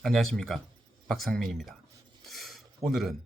안녕하십니까 박상민입니다. 오늘은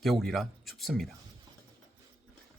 겨울이라 춥습니다.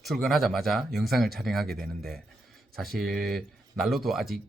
출근하자마자 영상을 촬영하게 되는데 사실 난로도 아직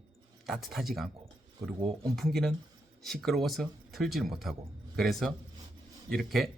따뜻하지가 않고 그리고 온풍기는 시끄러워서 틀지를 못하고 그래서 이렇게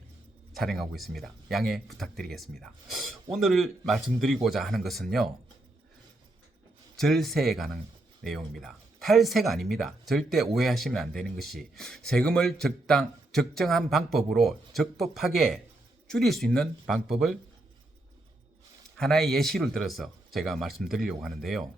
촬영하고 있습니다. 양해 부탁드리겠습니다. 오늘 말씀드리고자 하는 것은요. 절세에 관한 내용입니다. 탈세가 아닙니다. 절대 오해하시면 안 되는 것이 세금을 적당 적정한 방법으로 적법하게 줄일 수 있는 방법을 하나의 예시를 들어서 제가 말씀드리려고 하는데요.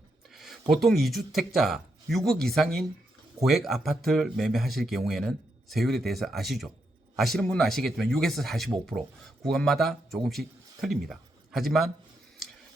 보통 2주택자 6억 이상인 고액 아파트를 매매하실 경우에는 세율에 대해서 아시죠? 아시는 분은 아시겠지만 6에서 45% 구간마다 조금씩 틀립니다. 하지만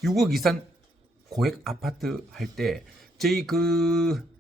6억 이상 고액 아파트 할 때 저희 그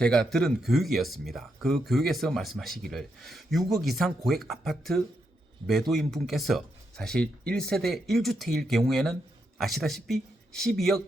제가 들은 교육이었습니다. 그 교육에서 말씀하시기를 6억 이상 고액 아파트 매도인 분께서 사실 1세대 1주택일 경우에는 아시다시피 12억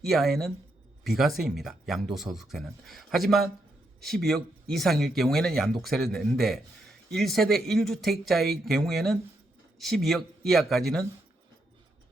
이하에는 비과세입니다. 양도소득세는. 하지만 12억 이상일 경우에는 양도세를 내는데 1세대 1주택자의 경우에는 12억 이하까지는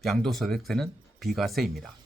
양도소득세는 비과세입니다.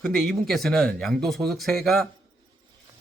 근데 이분께서는 양도소득세가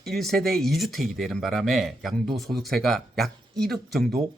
1세대 2주택이 되는 바람에 양도소득세가 약 1억 정도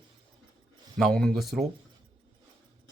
나오는 것으로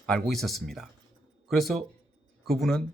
알고 있었습니다. 그래서 그분은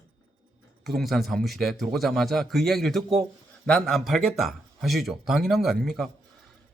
부동산 사무실에 들어오자마자 그 이야기를 듣고 난 안 팔겠다 하시죠. 당연한 거 아닙니까?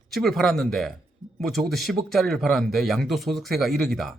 집을 팔았는데 뭐 적어도 10억짜리를 팔았는데 양도소득세가 1억이다.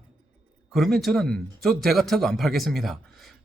그러면 저는 저제 같아도 안 팔겠습니다.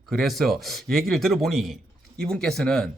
그래서 얘기를 들어보니 이분께서는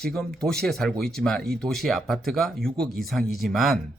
지금 도시에 살고 있지만 이 도시의 아파트가 6억 이상이지만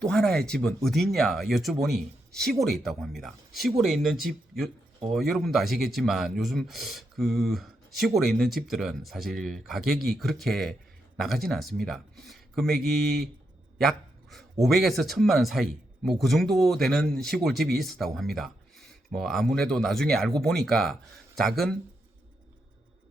또 하나의 집은 어디 있냐 여쭤보니 시골에 있다고 합니다. 시골에 있는 집 요- 어, 여러분도 아시겠지만 요즘 그 시골에 있는 집들은 사실 가격이 그렇게 나가지는 않습니다. 금액이 약 500에서 1000만 원 사이 뭐 그 정도 되는 시골 집이 있었다고 합니다. 뭐 아무래도 나중에 알고 보니까 작은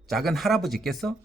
작은 할아버지께서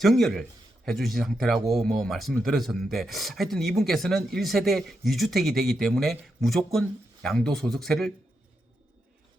정렬을 해주신 상태라고 뭐 말씀을 드렸었는데 하여튼 이분께서는 1세대 2주택이 되기 때문에 무조건 양도소득세를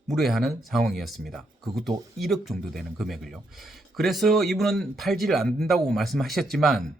물어야 하는 상황이었습니다. 그것도 1억 정도 되는 금액을요. 그래서 이분은 팔지를 않는다고 말씀하셨지만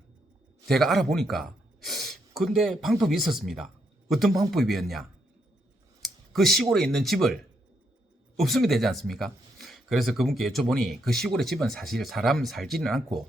제가 알아보니까 근데 방법이 있었습니다. 어떤 방법이었냐? 그 시골에 있는 집을 없으면 되지 않습니까? 그래서 그분께 여쭤보니 그 시골의 집은 사실 사람 살지는 않고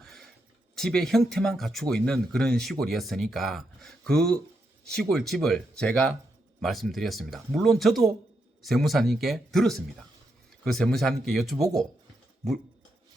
집의 형태만 갖추고 있는 그런 시골이었으니까 그 시골 집을 제가 말씀드렸습니다. 물론 저도 세무사님께 들었습니다. 그 세무사님께 여쭤보고 무-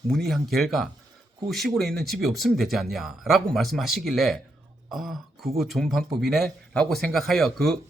문의한 결과 그 시골에 있는 집이 없으면 되지 않냐라고 말씀하시길래 아 그거 좋은 방법이네라고 생각하여 그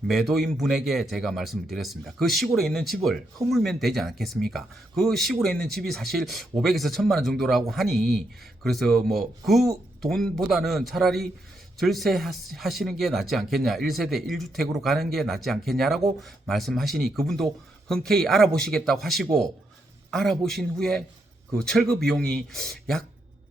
매도인 분에게 제가 말씀을 드렸습니다. 그 시골에 있는 집을 허물면 되지 않겠습니까? 그 시골에 있는 집이 사실 500에서 1000만 원 정도라고 하니 그래서 뭐 그 돈보다는 차라리 절세 하시는 게 낫지 않겠냐. 1세대 1주택으로 가는 게 낫지 않겠냐라고 말씀하시니 그분도 흔쾌히 알아보시겠다고 하시고 알아보신 후에 그 철거 비용이 약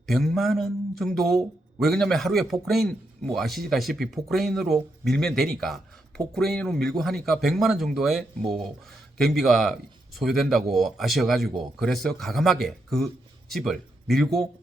100만 원 정도 왜 그러냐면 하루에 포크레인 뭐 아시다시피 포크레인으로 밀면 되니까 포크레인으로 밀고 하니까 100만 원 정도의 뭐 경비가 소요된다고 아셔가지고 그래서 가감하게 그 집을 밀고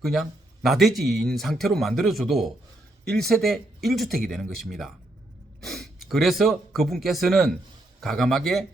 그냥 나대지인 상태로 만들어줘도 1세대 1주택이 되는 것입니다. 그래서 그분께서는 가감하게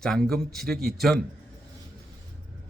잔금 치르기 전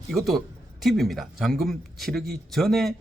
이것도 팁입니다. 잔금 치르기 전에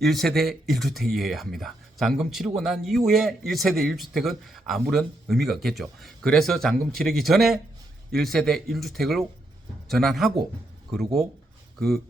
1세대 1주택이어야 합니다. 잔금 치르고 난 이후에 1세대 1주택은 아무런 의미가 없겠죠. 그래서 잔금 치르기 전에 1세대 1주택으로 전환하고 그리고 그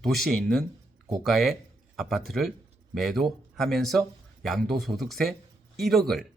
도시에 있는 고가의 아파트를 매도하면서 양도소득세 1억을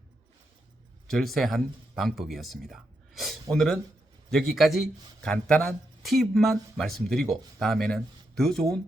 절세한 방법이었습니다. 오늘은 여기까지 간단한 팁만 말씀드리고 다음에는 더 좋은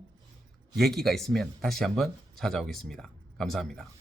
얘기가 있으면 다시 한번 찾아오겠습니다. 감사합니다.